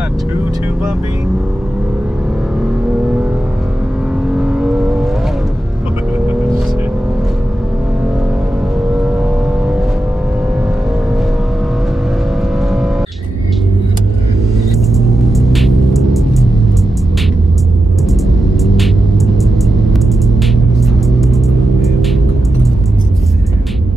not too too bumpy.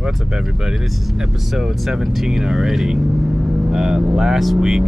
What's up, everybody? This is episode 17 already. Last week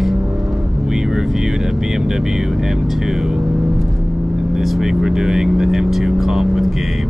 we reviewed a BMW M2, and this week we're doing the M2 comp with Gabe.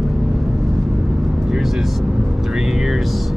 Yours is three years.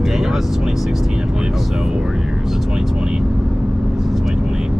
Daniel has a 2016, I believe. Oh, so four years. The 2020. This is 2020.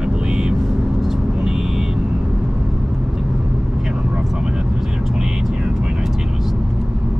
I believe 20. I think, I can't remember off the top of my head. It was either 2018 or 2019 was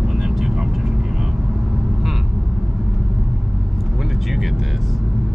when the M2 competition came out. Hmm. When did you get this?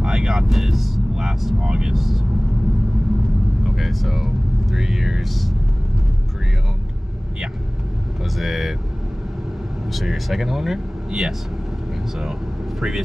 I got this last August. Okay, so three years pre-owned. Yeah. Was it? So your second owner? Yes. So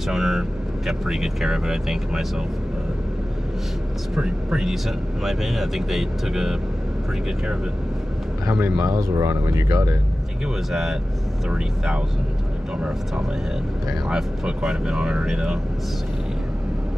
previous owner kept pretty good care of it. I think myself. Uh, it's pretty pretty decent in my opinion. I think they took a pretty good care of it. How many miles were on it when you got it? I think it was at 30,000. I don't remember off the top of my head. Damn. I've put quite a bit on it already though. Let's see.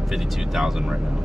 52,000 right now.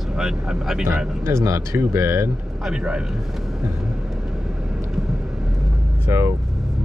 So I'd, I'd, I'd be driving. That's not too bad. I'd be driving. So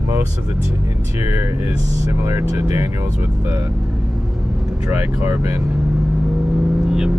most of the t- interior is similar to Daniel's with the, the dry carbon. Yep.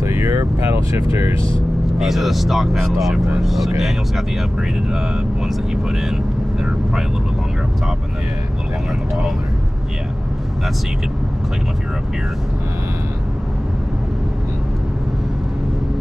So your paddle shifters. These are the stock paddle stock shifters. ones, So. Daniel's got the upgraded uh, ones that he put in. They're probably a little bit longer up top and then Yeah, a little longer on the bottom. taller. Yeah. That's so you could click them if you're up here.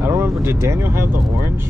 I don't remember. Did Daniel have the orange?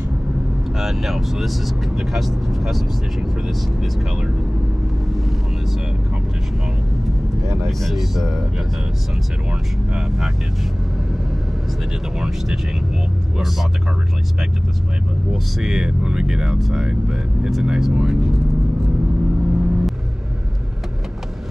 Uh, no, so this is the custom custom stitching for this this color on this uh, competition model. And I see the. we got the sunset orange uh, package. So they did the orange stitching. Well, whoever Yes. bought the car originally spec'd it this way, but We'll see it when we get outside, but it's a nice orange.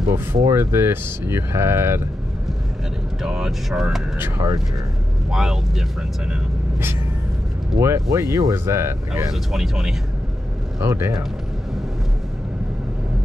Before this, you had had a Dodge Charger. Charger. Wild difference, I know. What what year was that That again? was a 2020. oh damn.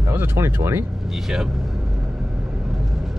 That was a 2020. Yep.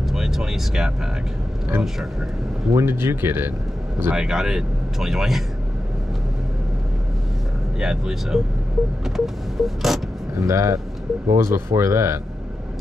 2020 Scat Pack. Dodge And- Charger. When did you get it? Was it I got it 2020. yeah, I believe so. and that? What was before that?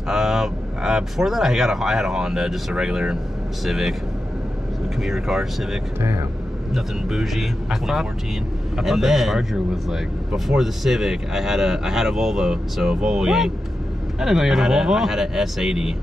Uh, uh, before that, I got a I had a Honda, just a regular Civic, a commuter car Civic, Damn. Nothing bougie. I thought- 2014. I thought the Charger was like. before the Civic, I had a I had a Volvo, so a Volvo What? I didn't know you I had a Volvo. a, I had a S80.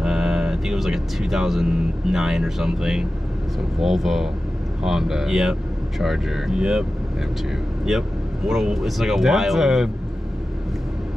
Uh, I think it was like a 2009 or something. so Volvo, Honda, Yep. Charger, Yep. M2. Yep. What a it's like a That's wild. a.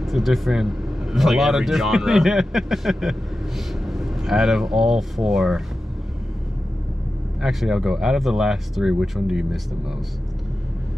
It's a different. Like a lot every of different. genre. out of all four. Actually, I'll go. Out of the last three, which one do you miss the most?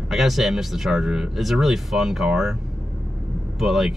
I gotta say, I miss the Charger. It's a really fun car, but like,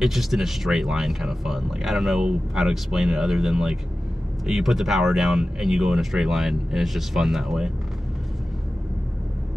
it's just in a straight line kind of fun. Like, I don't know how to explain it other than like, you put the power down and you go in a straight line, and it's just fun that way.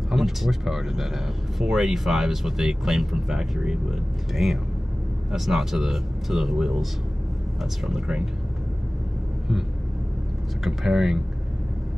How much horsepower did that have? 485 is what they claim from factory, but Damn. that's not to the to the wheels. That's from the crank. Hmm. So comparing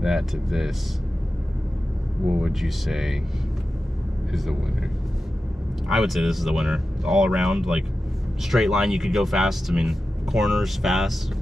that to this, what would you say is the winner? I would say this is the winner. All around, like straight line, you could go fast. I mean, corners fast.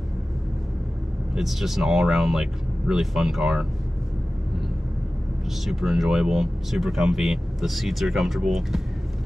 It's just an all around like really fun car. Hmm. Just super enjoyable, super comfy. The seats are comfortable.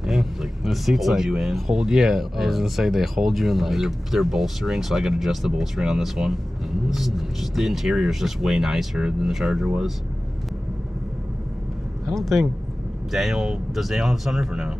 Yeah. Like The seats hold like you in. hold. Yeah, I was gonna say they hold you in like. they're, they're bolstering, so I could adjust the bolstering on this one. It's just the interior is just way nicer than the Charger was. I don't think. Daniel, does Daniel have a sunroof or no?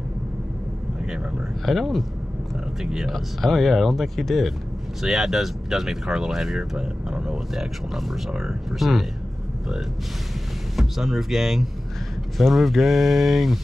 I can't remember. I don't. I don't think he does. I don't. Yeah, I don't think he did. So yeah, it does does make the car a little heavier, but I don't know what the actual numbers are per se. Hmm. But sunroof gang, Sunroof gang.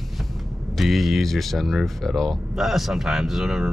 Do you use your sunroof at all? uh, sometimes whenever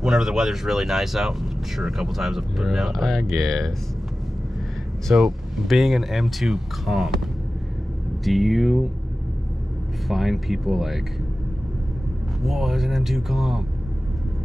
whenever the weather's really nice out. I'm sure a couple times I've put it Yeah, down. but- I guess. So, being an M2 comp, do you find people like, whoa, there's an M2 comp?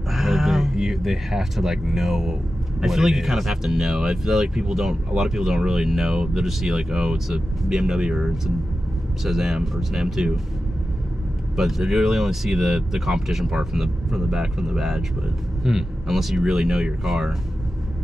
Um, they, you, they have to like know. I feel like you kind of have to know. I feel like people don't. A lot of people don't really know. They'll just see like, oh, it's a BMW or it's a it says M or it's an M2. But they really only see the the competition part from the from the back from the badge. But Hmm. unless you really know your car,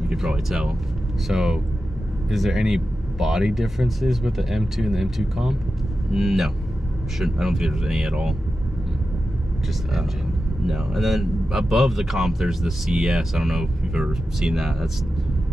you could probably tell. So, is there any body differences with the M2 and the M2 comp? No, shouldn't. I don't think there's any at all. Just the Uh, engine. No, and then above the comp, there's the CS. I don't know if you've ever seen that. That's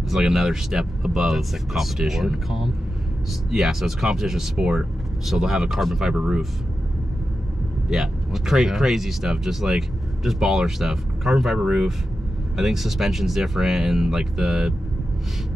it's like another step above That's like the competition. sport comp. Yeah, so it's competition sport. So they'll have a carbon fiber roof. Yeah, cra- crazy stuff. Just like just baller stuff. Carbon fiber roof. I think suspension's different and like the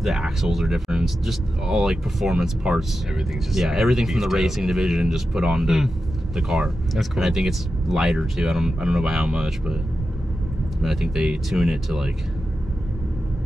the axles are different. It's just all like performance parts. Everything's just yeah, like, everything from the beefed up. racing division just put on the, the car. That's cool. And I think it's lighter too. I don't I don't know by how much, but and I think they tune it to like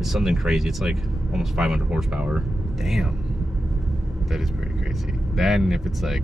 it's something crazy. It's like almost 500 horsepower. Damn. That is pretty crazy. Then if it's like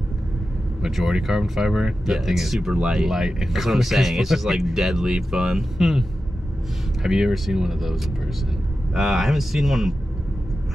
majority carbon fiber, that yeah, thing it's is super light. light That's what I'm saying. It's just like deadly fun. Hmm. Have you ever seen one of those in person? Uh, I haven't seen one.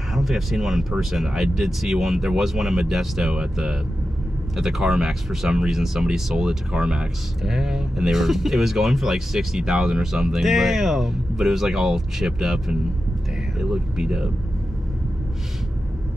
I don't think I've seen one in person. I did see one. There was one in Modesto at the at the CarMax. For some reason, somebody sold it to CarMax, Damn. and they were it was going for like sixty thousand or something. Damn. But, but it was like all chipped up and Damn. it looked beat up.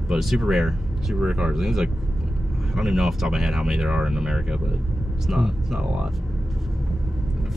But super rare, super rare cars. I think it's like I don't even know off the top of my head how many there are in America, but it's not Hmm. it's not a lot.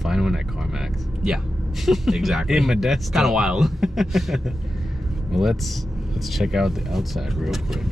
Find one at CarMax. Yeah, exactly. In Modesto. it's kind of wild. well, let's let's check out the outside real quick.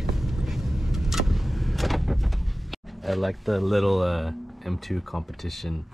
I like the little uh, M2 competition.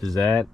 Is that?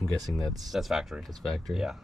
I'm guessing that's That's factory. that's factory. Yeah.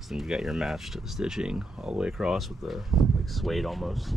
So then you got your matched stitching all the way across with the like suede almost.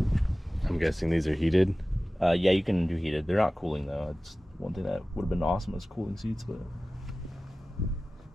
I'm guessing these are heated. Uh, yeah, you can do heated. They're not cooling though. It's one thing that would have been awesome is cooling seats, but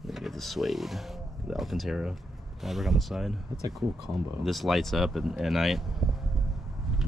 then you get the suede, the Alcantara fabric on the side. That's a cool combo. This lights up at, at night.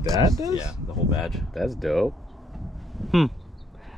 that does. Yeah, the whole badge. That's dope. Hmm.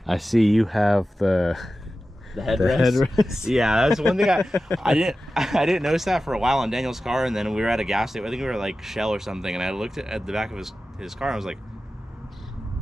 I see you have the The the headrest. headrest. Yeah, that's one thing I I didn't I didn't notice that for a while on Daniel's car, and then we were at a gas station. I think we were like Shell or something, and I looked at, at the back of his his car. and I was like,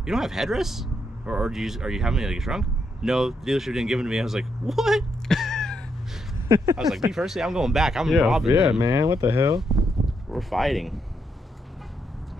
"You don't have headrests, or, or do you are you having it like a shrunk?" No, the dealership didn't give them to me. I was like, "What?" I was like, "Me personally, I'm going back. I'm yeah, robbing yeah, them. man. What the hell? We're fighting."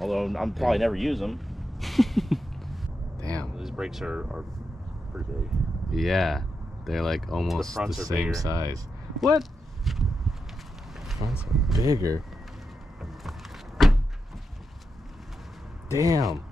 Although I'm probably never use them. Damn. These brakes are, are pretty big. Yeah, they're like almost the, fronts are same bigger. size. What? Fronts are bigger. Damn.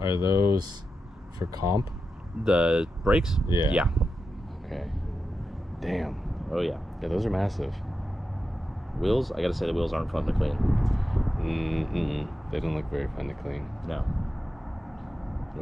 Are those for comp? The brakes? Yeah. Yeah. Okay. Damn. Oh yeah. Yeah, those are massive. Wheels? I gotta say the wheels aren't fun to clean. Mm-mm. They don't look very fun to clean. No.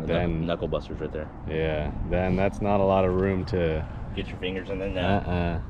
Then- knuckle busters right there. Yeah. Then that's not a lot of room to. Get your fingers in there. No, Uh-uh.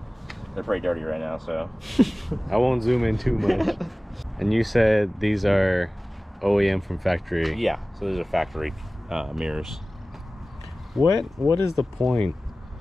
they're pretty dirty right now. So. I won't zoom in too much. and you said these are OEM from factory. yeah. So these are factory uh, mirrors. What What is the point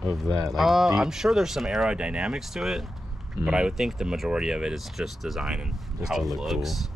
of that? Like, uh, you- I'm sure there's some aerodynamics to it, but Mm. I would think the majority of it is just design and Just how it look looks.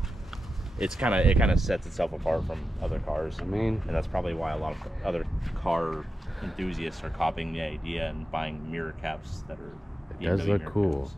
It's kind of it kind of sets itself apart from other cars, I mean, and that's probably why a lot of other car enthusiasts are copying the idea and buying mirror caps that are. It does look cool. caps.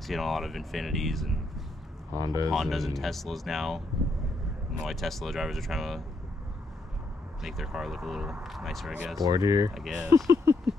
Seeing a lot of Infinitis and Hondas. Hondas and Teslas now. I don't know why Tesla drivers are trying to make their car look a little nicer, I guess. Sportier. I guess.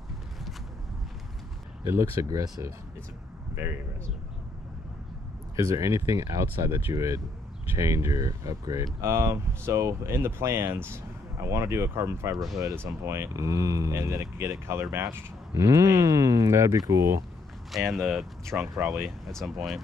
It looks aggressive. it's very aggressive. Is there anything outside that you would change or upgrade? Um, so in the plans, I want to do a carbon fiber hood at some point, Mm. and then get it color matched, Mm, that'd be cool. and the trunk probably at some point.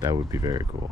That would be very cool.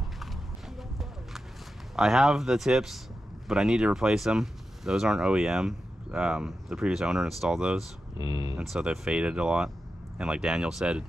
I have the tips, but I need to replace them. Those aren't OEM. um, the previous owner installed those, Mm. and so they've faded a lot. And like Daniel said,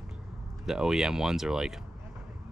the OEM ones are like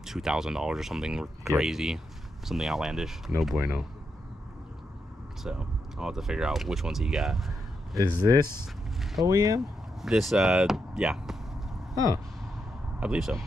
two thousand dollars or something crazy, something outlandish. No bueno. So I'll have to figure out which ones he got. Is this OEM? This, uh, yeah, Huh. I believe so.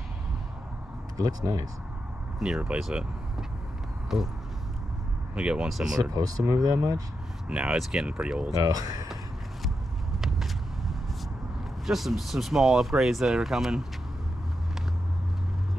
It looks nice. Need to replace it. Oh. We get one Is it similar. supposed to move that much? No, it's getting pretty old. Oh. Just some some small upgrades that are coming.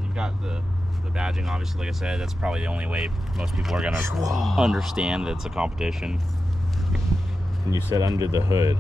You've got the the badging, obviously. Like I said, that's probably the only way most people are gonna understand that it's a competition. And you said under the hood,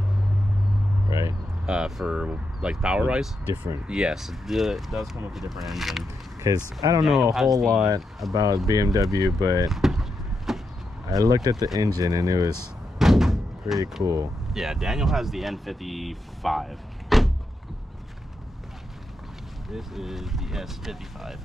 right? Uh, for like power wise, Different. yes, the- it does come with a different engine. Because I don't know a whole lot about BMW, but I looked at the engine and it was pretty cool. Yeah, Daniel has the N55. This is the S55.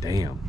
Damn.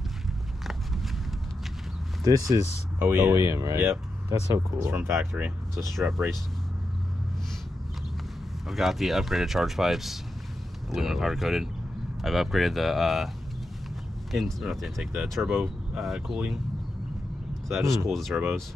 This is OEM, OEM right? Yep. That's so cool. It's from factory. It's a strut brace. I've got the upgraded charge pipes, aluminum Oh. powder coated. I've upgraded the uh, in not the intake, the turbo uh, cooling. So that just Hmm. cools the turbos.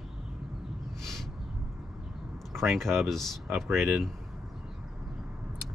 Crank hub is upgraded.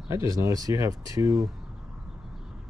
I just noticed you have two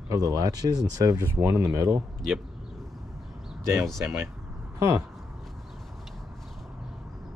of the latches instead of just one in the middle. Yep. Daniel's the same way. Huh.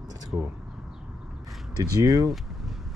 That's cool. Did you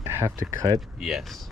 have to cut? Yes.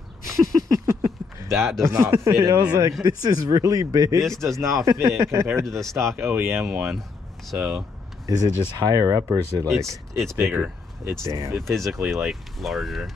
that does not fit. I was there. like, this is really big. this does not fit compared to the stock OEM one. So Is it just higher up or is it like it's it's bigger. It's Damn. physically like larger.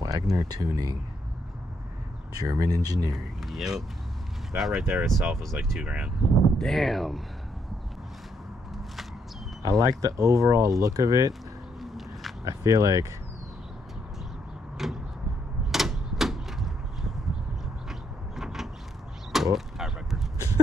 Wagner tuning? German engineering. Yep. That right there itself was like two grand. Damn. I like the overall look of it. I feel like Oh.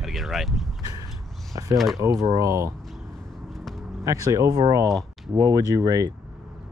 Gotta get it right. I feel like overall Actually overall, what would you rate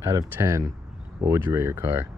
out of 10? What would you rate your car?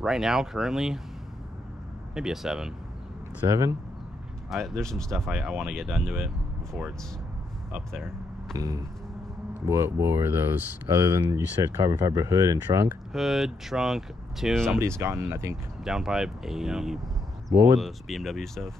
Right now, currently, maybe a seven. 7? I, there's some stuff I, I want to get done to it before it's up there. Mm. What what were those? Other than you said carbon fiber hood and trunk? Hood, trunk, tune. Somebody's gotten, I think, downpipe, a you know, What would those BMW stuff.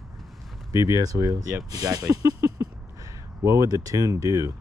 BBS wheels? Yep, exactly. What would the tune do?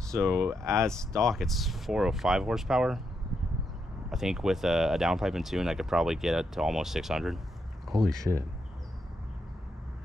So as stock, it's 405 horsepower. I think with a, a downpipe and tune, I could probably get it to almost 600. Holy shit.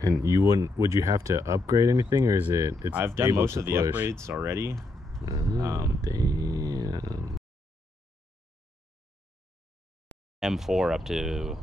And you wouldn't would you have to upgrade anything or is it it's I've done most of the upgrades already. Oh, Um, damn. M4 up to,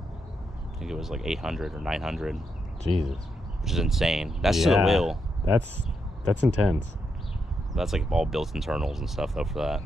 I think it was like 800 or 900, Jesus. which is insane. That's to the wheel. That's that's intense. That's like all built internals and stuff though for that.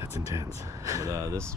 That's intense. But uh, this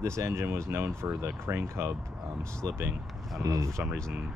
this engine was known for the crank hub um, slipping. I don't know Mm. for some reason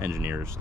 engineers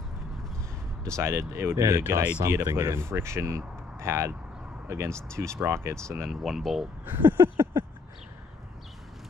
decided it would be a good idea to put a friction pad against two sprockets and then one bolt.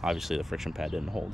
Obviously, the friction pad didn't hold.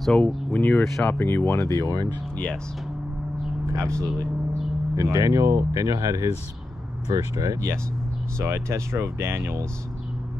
So when you were shopping you wanted the orange? Yes, absolutely. And Daniel Daniel had his first, right? Yes. So I test drove Daniels,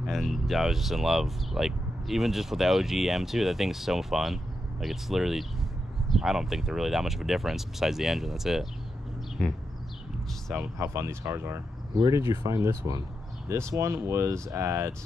and I was just in love. Like even just with the OG M2, that thing's so fun. Like it's literally, I don't think they're really that much of a difference besides the engine. That's it. Hmm. Just how, how fun these cars are. Where did you find this one? This one was at,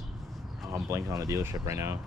oh, I'm blanking on the dealership right now.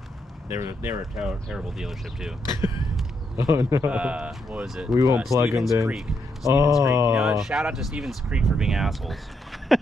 They were they were a ter- terrible dealership too. Oh no. Uh, what was it? We won't uh, plug Stevens then. Creek. Stevens Creek. You know, Oh. shout out to Stevens Creek for being assholes.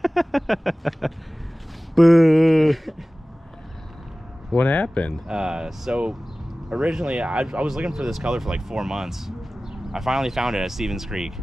Boo. what happened? Uh, so originally, I, I was looking for this color for like four months. I finally found it at Stevens Creek.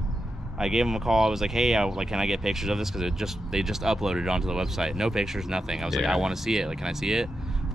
I gave him a call. I was like, "Hey, I, like, can I get pictures of this? Because it just they just uploaded it onto the website. No pictures, nothing. I was like, I want to see it. Like, can I see it?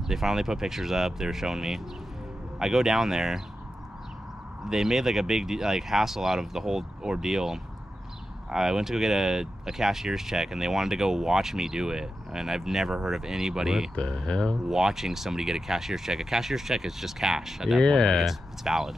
They finally put pictures up. They were showing me. I go down there. They made like a big like hassle out of the whole ordeal. I went to go get a, a cashier's check, and they wanted to go watch me do it. And I've never heard of anybody What the hell? watching somebody get a cashier's check. A cashier's check is just cash at that Yeah. point. Like, it's, it's valid.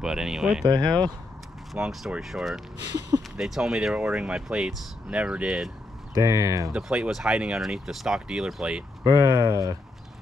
But anyway, What the hell? long story short, they told me they were ordering my plates. Never did. Damn. The plate was hiding underneath the stock dealer plate. Bruh.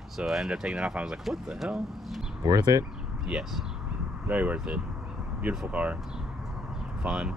So I ended up taking it off. I was like, what the hell? Worth it? Yes. Very worth it. Beautiful car. Fun.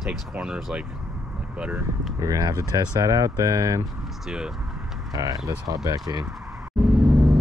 Takes corners like like butter. We're gonna have to test that out then. Let's do it. All right, let's hop back in.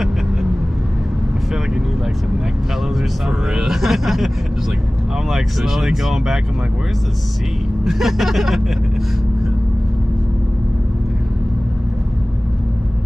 I feel like you need like some neck pillows or something. For real. Just like I'm like slowly going back. I'm like, where's the seat?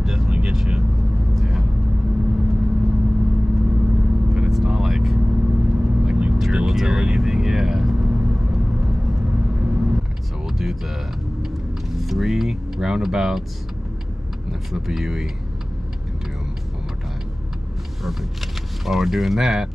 definitely get you. Yeah. But it's not like like, Like jerky or debilitating. anything. Yeah. Alright, so we'll do the three roundabouts and flip a UE and do them one more time. Perfect. While we're doing that,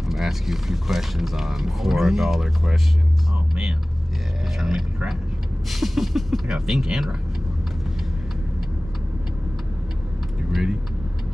I'm gonna ask you a few questions on Oh, four really? questions. Oh man. You're Yeah. trying to make me crash. I gotta think and drive. You ready?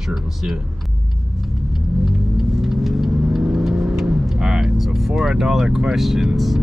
Sure, let's do it. All right, so for a dollar questions,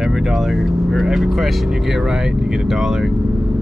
every dollar or every question you get right, you get a dollar.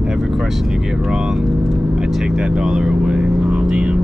Every question you get wrong, I take that dollar away. Oh damn.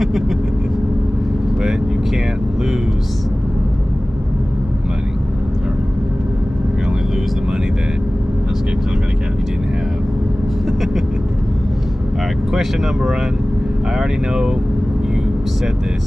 but you can't lose money. You can only lose the money that That's good because I'm going to a cat. you didn't have. All right, question number one. I already know you said this,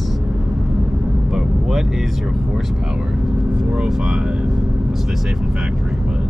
but what is your horsepower? 405. That's what they say from factory, but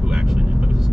who actually knows?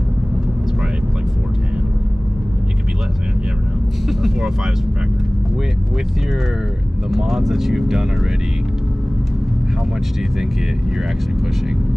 It's probably like 410. It could be less, man. You never know. Uh, 405 is factory. With, with your the mods that you've done already, how much do you think it, you're actually pushing?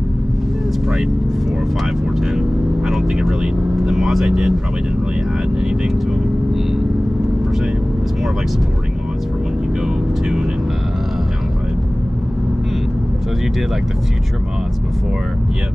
It's probably 405, 410. I don't think it really. The mods I did probably didn't really add anything to them per se. It's more of like supporting mods for when you go tune and Ah. downpipe. Hmm. So you did like the future mods before Yep.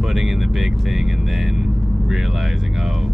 putting in the big thing, and then realizing, oh,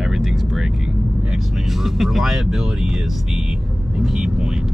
everything's breaking. Yeah, 'cause, I mean, re- reliability is the, the key point.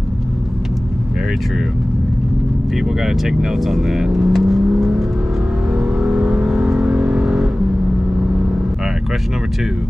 Very true. People got to take notes on that. All right, question number two.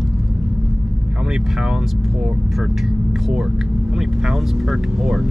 How many pounds per, per t- torque? How many pounds per torque?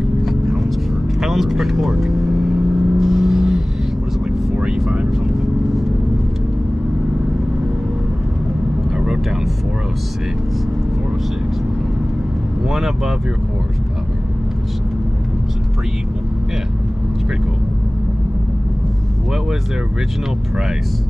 Pounds per Pounds per torque. What is it like 485 or something? Down 406. 406. One above your horsepower. So it's pretty equal. yeah, it's pretty cool. What was the original price?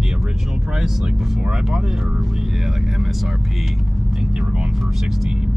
The original price, like before I bought it, or we Yeah, like MSRP. I think they were going for 60,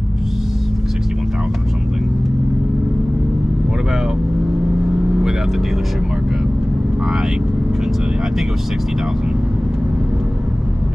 61,000 or something. What about without the dealership markup? I couldn't tell you. I think it was 60,000.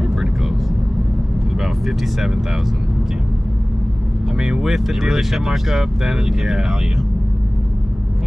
We're pretty close. It was about fifty-seven thousand. Damn. I mean, with the They dealership their- markup, then really yeah. value. How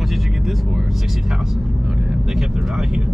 much did you get this for? 60,000. Oh damn. They kept their value.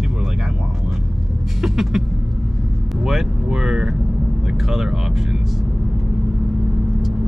People were like, I want one. what were the color options?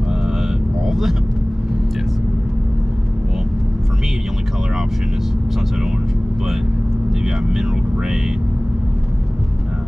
Uh, all of them? Yes. Well, for me, the only color option is sunset orange, but they've got mineral gray. Uh,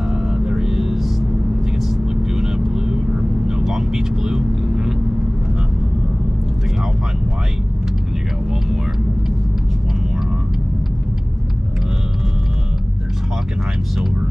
uh, there is, I think it's Laguna blue or no Long Beach blue. Mm-hmm. Uh, there's Alpine white. And you got one more. There's one more, huh? Uh, there's Hockenheim silver.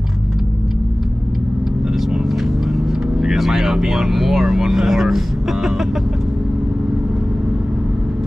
That is one of them. I guess That might got not be one on more. One more. um,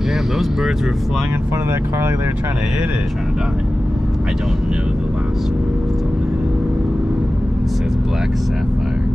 Damn, those birds were flying in front of that car like they were trying to hit it. trying to die. I don't know the last one. off the top of my head. It says. Black Sapphire.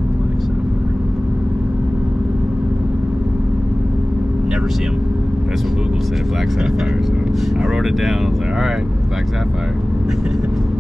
Never see them. That's what Google said, black sapphire. so I wrote it down. I was like, all right, black sapphire.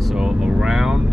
So around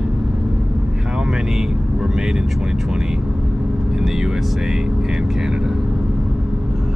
how many were made in 2020 in the USA and Canada?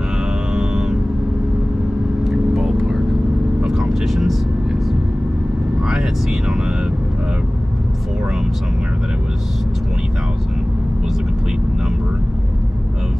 Um, ballpark. of competitions, Yes. I had seen on a forum somewhere that it was twenty thousand was the complete number of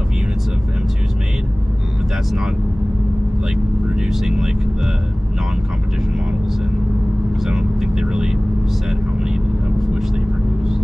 of units of M2s made, but that's not like reducing like the non-competition models and because I don't think they really said how many of which they produced.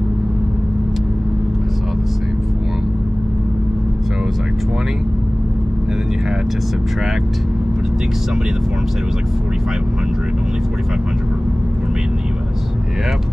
I saw the same forum. So it was like 20, and then you had to subtract. But I think somebody in the forum said it was like 4,500. Only 4,500 were, were made in the U.S. Yep.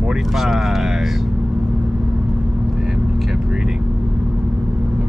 45. Damn, you kept reading.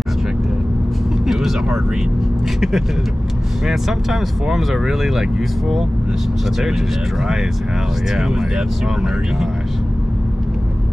I respect that. It was a hard read. Man, sometimes forums are really like useful, but they're just in-depth. dry as hell. Just yeah, like, in-depth, super oh my nerdy. gosh.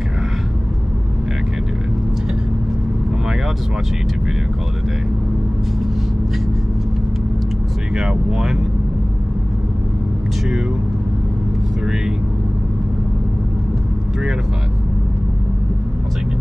God. Yeah, I can't do it. I'm like, I'll just watch a YouTube video and call it a day. So you got one, two, three, three out of five. I'll take it.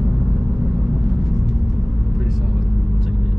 Pretty solid. I'll take it.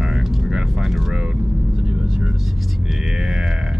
All right, we gotta find a road. To do a zero to sixty. Yeah.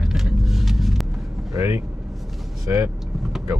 Ready, set, go.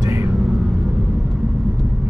Damn.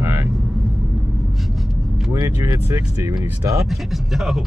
All right. When did you hit 60? When you stopped? no.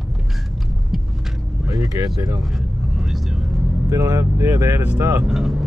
Oh, you're good. They don't. don't know what he's doing. They don't have. Yeah, they had to stop. Oh.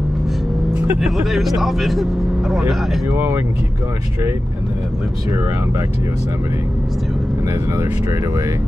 I didn't look at him stopping. I don't want to If, die. if you want, we can keep going straight, and then it loops you around back to Yosemite. Let's do it. and there's another straightaway.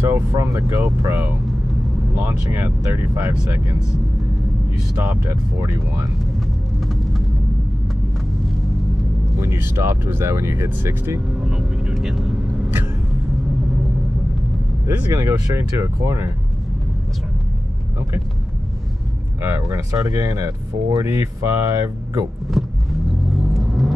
So from the GoPro, launching at 35 seconds, you stopped at 41. When you stopped, was that when you hit 60? I don't know if we can do it again This is gonna go straight into a corner. That's fine. Okay. All right, we're gonna start again at 45. Go.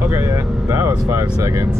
Okay, yeah, that was five seconds.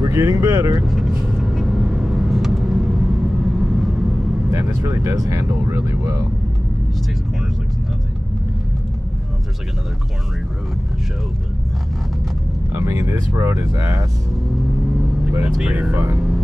We're getting better. Damn, this really does handle really well. Just takes the corners like nothing. I don't know if there's like another cornery road to show, but I mean, this road is ass, but it's pretty fun.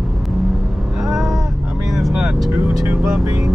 Ah, mean, it's not too too bumpy.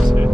Shit.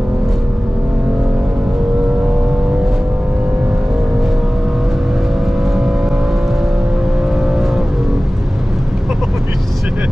Holy shit!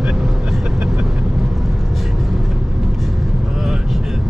Oh shit.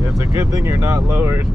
Yeah, it's a good thing you're not lowered.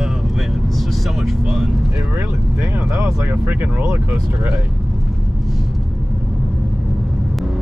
Oh man, it's just so much fun. It really, damn, that was like a freaking roller coaster ride.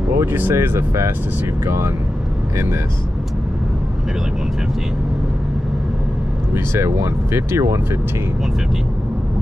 What would you say is the fastest you've gone in this? Maybe like 150. We say 150 or 115? 150.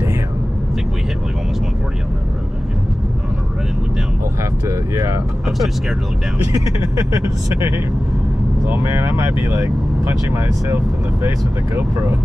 Damn. I think we hit like almost 140 on that road. I I don't remember. I didn't look down. I'll have to, yeah. I was too scared to look down. Same. Oh man, I might be like punching myself in the face with a GoPro.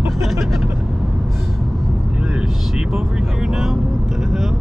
There's sheep over here now? What the hell?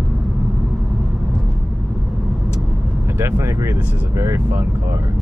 I definitely agree this is a very fun car.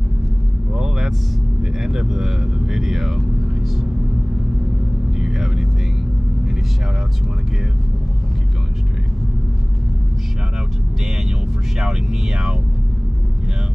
Well, that's the end of the, the video. nice. Do you have anything, any shout outs you want to give? We'll keep going straight. Shout out to Daniel for shouting me out. You know,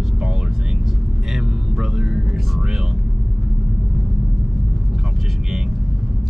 just baller things. M Brothers. For real. Competition gang.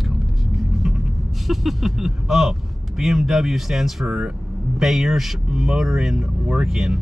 Competition. Oh, BMW stands for Bayerisch Motorin Working,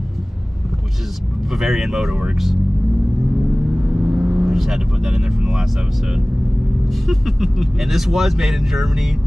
which is Bavarian Motor Works. I just had to put that in there from the last episode. and this was made in Germany,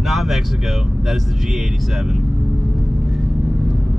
not Mexico. That is the G87.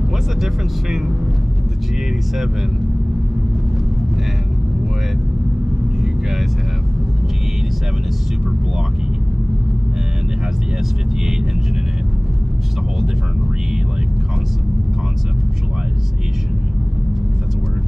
What's the difference between the G87 and what you guys have? G87 is super blocky, and it has the S58 engine just a whole different re like concept conceptualization. If that's a word.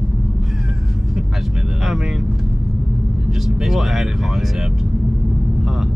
I just made that. Up. I mean, just basically we'll a new concept. Huh.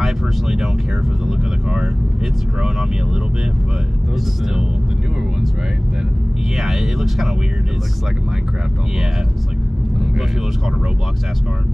I personally don't care for the look of the car. It's grown on me a little bit, but those it's are the, still the newer ones, right? That yeah, it, it looks kind of weird. It it's, looks like a Minecraft almost. Yeah, it's like okay. most people just call it a Roblox ass car.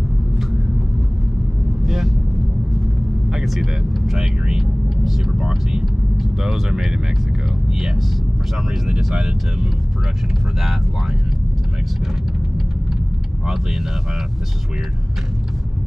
Yeah, I can see that. Which I agree. Super boxy. So those are made in Mexico. Yes. For some reason, they decided to move production for that line to Mexico. Oddly enough, I don't, this is weird.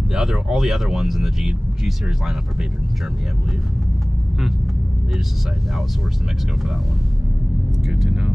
The other, all the other ones in the G G series lineup are made in Germany, I believe. Hmm. They just decided to outsource to Mexico for that one. Good to know.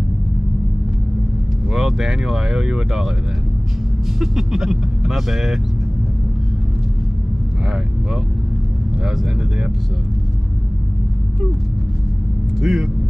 Well, Daniel, I owe you a dollar then. My bad. All right. Well, that was the end of the episode. See ya.